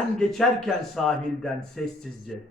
Ben geçerken sahilden sessizce,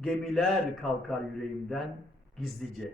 gemiler kalkar yüreğimden gizlice.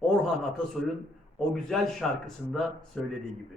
Orhan Atasoy'un o güzel şarkısında söylediği gibi.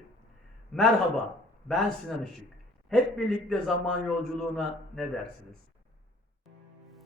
Merhaba, ben Sinan Işık. Hep birlikte zaman yolculuğuna ne dersiniz?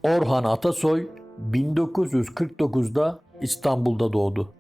Orhan Atasoy 1949'da İstanbul'da doğdu.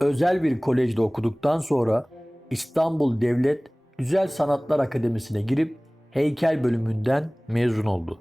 Özel bir kolejde okuduktan sonra İstanbul Devlet Güzel Sanatlar Akademisi'ne girip heykel bölümünden mezun oldu.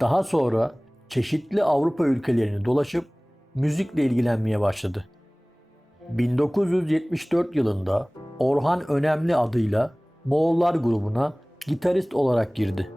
Daha sonra çeşitli Avrupa ülkelerini dolaşıp müzikle ilgilenmeye başladı. 1974 yılında Orhan Önemli adıyla Moğollar grubuna gitarist olarak girdi.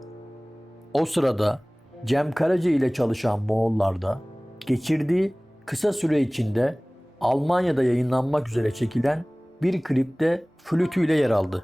O sırada Cem Karaca ile çalışan Moğollar'da geçirdiği kısa süre içinde Almanya'da yayınlanmak üzere çekilen bir klipte flütüyle yer aldı.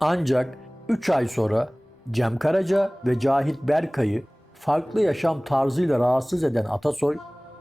Ancak 3 ay sonra Cem Karaca ve Cahit Berkay'ı farklı yaşam tarzıyla rahatsız eden Atasoy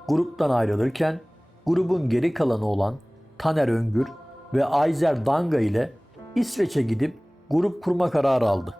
gruptan ayrılırken grubun geri kalanı olan Taner Öngür ve Ayzer Danga ile İsveç'e gidip grup kurma kararı aldı.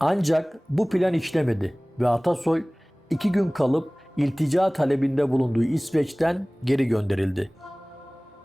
Ancak bu plan işlemedi ve Atasoy iki gün kalıp iltica talebinde bulunduğu İsveç'ten geri gönderildi.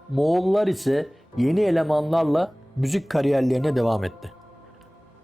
Moğollar ise yeni elemanlarla müzik kariyerlerine devam etti.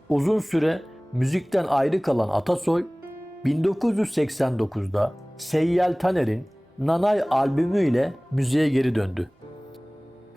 Uzun süre müzikten ayrı kalan Atasoy, 1989'da Seyyel Taner'in Nanay albümü ile müziğe geri döndü.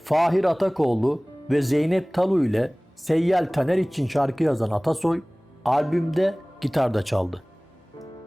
Fahir Atakoğlu ve Zeynep Talu ile Seyyel Taner için şarkı yazan Atasoy, albümde gitarda çaldı.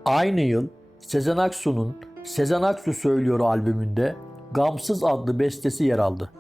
Aynı yıl Sezen Aksu'nun Sezen Aksu Söylüyor albümünde Gamsız adlı bestesi yer aldı.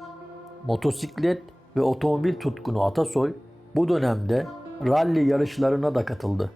Motosiklet ve otomobil tutkunu Atasoy bu dönemde ralli yarışlarına da katıldı.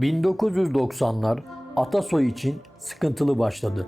1990'lar Atasoy için sıkıntılı başladı.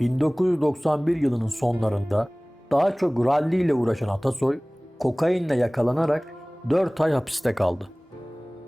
1991 yılının sonlarında daha çok ralli ile uğraşan Atasoy kokainle yakalanarak 4 ay hapiste kaldı.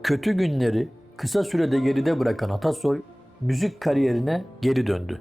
Kötü günleri kısa sürede geride bırakan Atasoy müzik kariyerine geri döndü.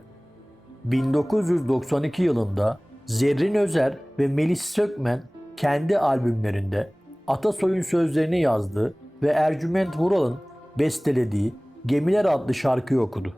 1992 yılında Zerrin Özer ve Melis Sökmen kendi albümlerinde Atasoy'un sözlerini yazdığı ve Ercüment Vural'ın bestelediği Gemiler adlı şarkıyı okudu.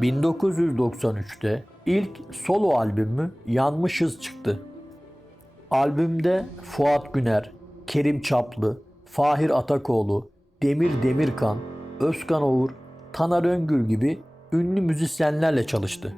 1993'te ilk solo albümü Yanmışız çıktı. Albümde Fuat Güner, Kerim Çaplı, Fahir Atakoğlu, Demir Demirkan, Özkan Oğur, Taner Öngül gibi ünlü müzisyenlerle çalıştı.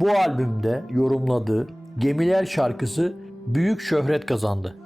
Bu albümde yorumladığı Gemiler şarkısı büyük şöhret kazandı.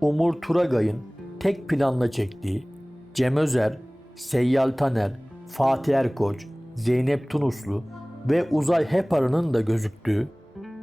Umur Turagay'ın tek planla çektiği Cem Özer, Seyyal Taner, Fatih Erkoç, Zeynep Tunuslu ve Uzay Heparı'nın da gözüktüğü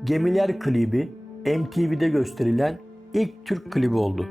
Gemiler klibi MTV'de gösterilen ilk Türk klibi oldu.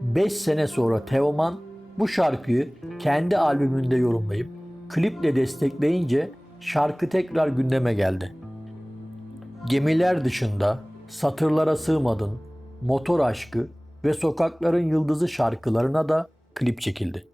5 sene sonra Teoman bu şarkıyı kendi albümünde yorumlayıp kliple destekleyince şarkı tekrar gündeme geldi. Gemiler dışında Satırlara Sığmadın, Motor Aşkı ve Sokakların Yıldızı şarkılarına da klip çekildi.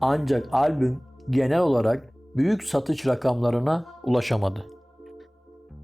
Ancak albüm genel olarak büyük satış rakamlarına ulaşamadı.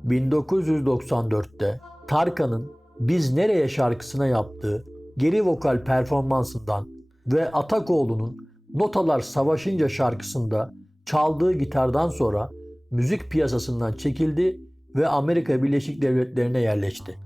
1994'te Tarkan'ın Biz Nereye şarkısına yaptığı geri vokal performansından ve Atakoğlu'nun Notalar Savaşınca şarkısında çaldığı gitardan sonra müzik piyasasından çekildi ve Amerika Birleşik Devletleri'ne yerleşti.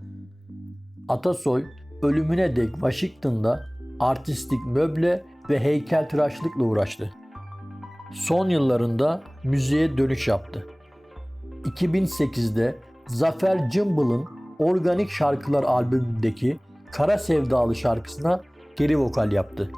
Atasoy ölümüne dek Washington'da artistik möble ve heykeltıraşlıkla uğraştı. Son yıllarında müziğe dönüş yaptı. 2008'de Zafer Cımbıl'ın Organik Şarkılar albümündeki Kara Sevdalı şarkısına geri vokal yaptı.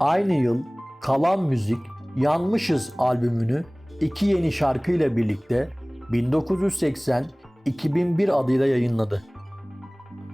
Aynı yıl Kalan Müzik Yanmışız albümünü iki yeni şarkıyla birlikte 1980-2001 adıyla yayınladı.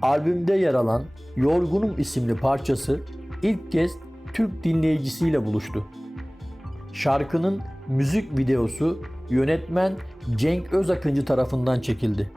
Albümde yer alan Yorgunum isimli parçası ilk kez Türk dinleyicisiyle buluştu. Şarkının müzik videosu yönetmen Cenk Özakıncı tarafından çekildi.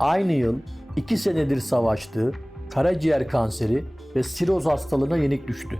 Aynı yıl iki senedir savaştığı karaciğer kanseri ve siroz hastalığına yenik düştü.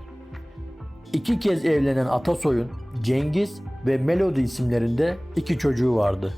İki kez evlenen Atasoy'un Cengiz ve Melody isimlerinde iki çocuğu vardı.